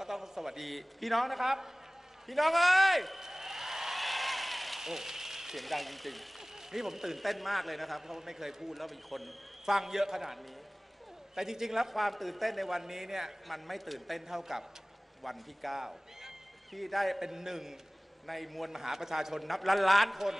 ก็ต้องสวัสดี พี่น้องนะครับ พี่น้องเอ้ยโอ้เสียงดังจริงๆ นี่ผมตื่นเต้นมากเลยนะครับ เพราะไม่เคยพูดแล้วมีคนฟังเยอะขนาดนี้ แต่จริง ๆ แล้วความตื่นเต้นในวันนี้เนี่ยมันไม่ตื่นเต้นเท่ากับวันที่ 9 ที่ได้เป็นหนึ่งในมวลมหาประชาชนนับล้านล้านคน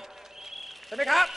ใช่ไหมครับ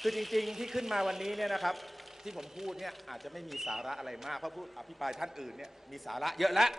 คือจริงๆที่ขึ้นมาวันนี้เนี่ยนะครับ ที่ผมพูดเนี่ยอาจจะไม่มีสาระอะไรมากเพราะพูดอภิปรายท่านอื่นเนี่ยมีสาระเยอะแล้ว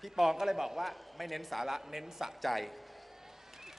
พี่ปองก็เลยบอกว่าไม่เน้นสาระเน้นสะใจ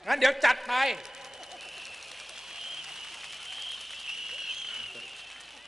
งั้นเดี๋ยวจัดไป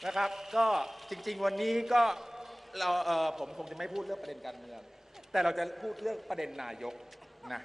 นะครับ ก็จริง ๆ วันนี้ก็เราเออผมคงจะไม่พูดเรื่องประเด็นการเมือง แต่เราจะพูดเรื่องประเด็นนายกนะ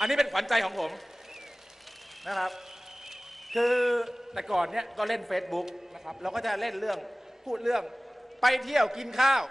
อันนี้เป็นขวัญใจของผมนะครับ คือแต่ก่อนเนี่ยก็เล่น Facebook นะครับเราก็จะเล่นเรื่องพูดเรื่องไปเที่ยวกินข้าว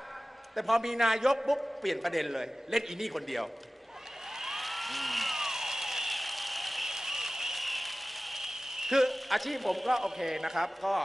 แต่พอมีนายกปุ๊บเปลี่ยนประเด็นเลย เล่นอีนี่คนเดียว คืออาชีพผมก็โอเคนะครับ ก็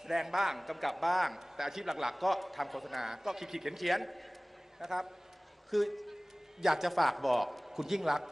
แสดงบ้างกำกับบ้าง แต่อาชีพหลักๆ ก็ทำโฆษณาก็ขีดๆเขียนๆนะครับ คืออยากจะฝากบอกคุณยิ่งรัก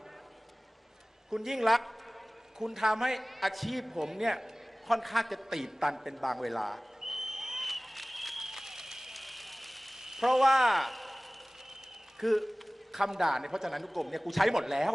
คุณยิ่งรักษ คุณทำให้อาชีพผมเนี่ยค่อนข้างจะตีบตันเป็นบางเวลา เพราะว่าคือคำด่าในพจนานุกรมเนี่ยกูใช้หมดแล้ว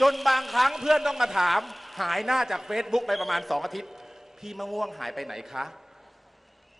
จนบางครั้งเพื่อนต้องมาถาม หายหน้าจาก Facebook ไปประมาณสองอาทิตย์ พี่มะม่วงหายไปไหนคะ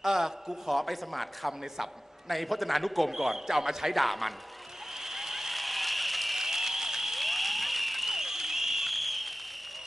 เออกูขอไปสมาร์ทคำในศัพท์ ในพจนานุกรมก่อน จะเอามาใช้ด่ามัน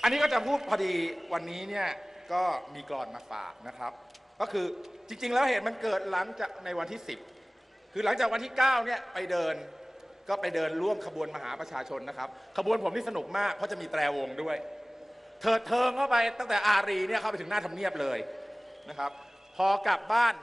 นนี้ก็จะพูดพอดีวันนี้เนี่ยก็มีกรอนมาฝากนะครับ ก็คือจริง ๆ แล้วเหตุมันเกิดหลังจากในวันที่ 10 คือหลังจากวันที่9เนี่ยไปเดินก็ไปเดินร่วมขบวนมหาประชาชนนะครับ ขบวนผมนี่สนุกมากเพราะจะมีแตรวงด้วย เถิดเทิงเข้าไปตั้งแต่อารีเนี่ยเข้าไปถึงหน้าทำเนียบเลยนะครับ พอกลับบ้าน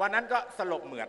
วันนั้นก็สลบเหมือด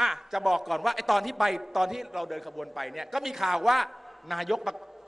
อะจะบอกก่อนว่าไอตอนที่ไปตอนที่เราเดินขบวนไปเนี่ยก็มีข่าวว่านายก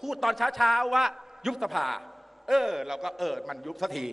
พูดตอนเช้าๆว่า ยุบสภา เออ เราก็เออมันยุบสักที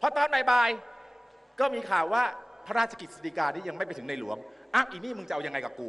พอตอนบ่ายๆก็มีข่าวว่าพระราชกิจสิกาที่ยังไม่ไปถึงในหลวงอ้าวอีนี่มึงจะเอายังไงกับกู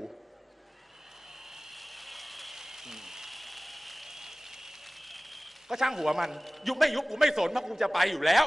ก็ช่างหัวมัน ยุบไม่ยุบกูไม่สนเพราะกูจะไปอยู่แล้ว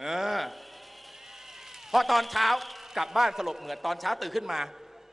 เออพอตอนเช้ากลับบ้านสลบเหมือนตอนเช้าตื่นขึ้นมา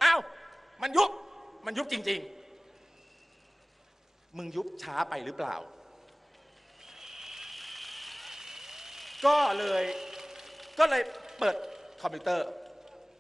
อ้าวมันยุบมันยุบจริง ๆ มึงยุบช้าไปหรือเปล่า ก็เลยก็เลยเปิดคอมพิวเตอร์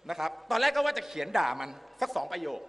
นะครับ ตอนแรกก็ว่าจะเขียนด่ามันสักสองประโยค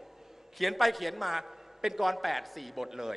เขียนไปเขียนมาเป็นกรแปดสี่บทเลย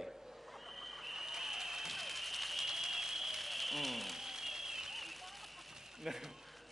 ม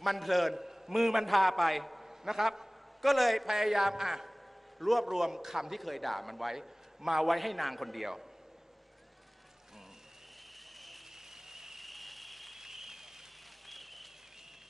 มันเพลินมือมันพาไปนะครับ ก็เลยพยายามอะรวบรวมคำที่เคยด่ามันไว้ มาไว้ให้นางคนเดียวอืม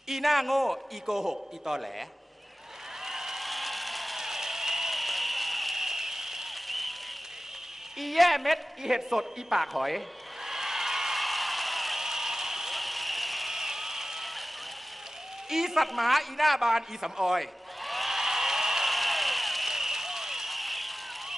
อีหน้าโง่ อีโกหก อีตอแหล อีแย่เม็ด อีเห็ดสด อีปากหอย อีสัตว์หมา อีหน้าบาน อีสำออย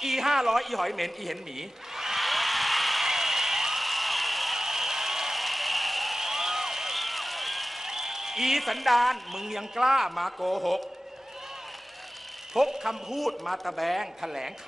อีห้าร้อยอีหอยเหม็น อีเห็นหมี อีสันดานมึงยังกล้ามาโกหก พกคำพูดมาตะแบงแถลงไข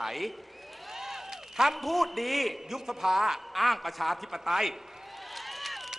ทำพูดดียุบสภาอ้างประชาธิปไตย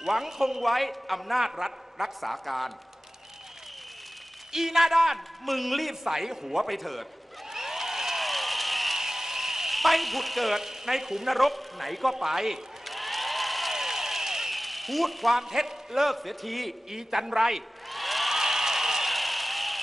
หวังคงไว้อำนาจรัฐรักษาการ อีหน้าด้านมึงรีบใสหัวไปเถิด ไปผุดเกิดในขุมนรกไหนก็ไป พูดความเท็จ เลิกเสียที อีจันไร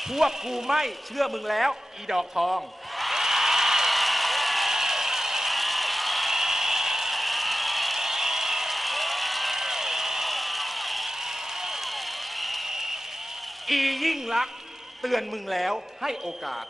พวกกูไม่เชื่อมึงแล้ว อีดอกทอง อียิ่งลักษณ์เตือนมึงแล้วให้โอกาส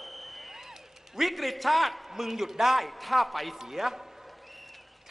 วิกฤตชาติมึงหยุดได้ถ้าไปเสีย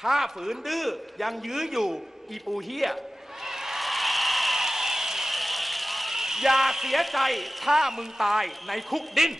ถ้าฝืนดื้อยังยื้ออยู่อีปูเฮีย อย่าเสียใจถ้ามึงตายในคุกดิน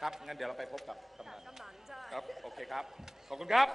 ครับ งั้นเดี๋ยวเราไปพบกับกำนันกำนันใช่ครับ โอเคครับ ขอบคุณครับ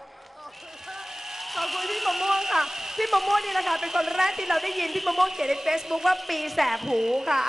ขอบคุณพี่มะม่วงค่ะ พี่มะม่วงนี่แหละค่ะ เป็นคนแรกที่เราได้ยิน พี่มะม่วงเขียนใน Facebook ว่าปีแสบหูค่ะ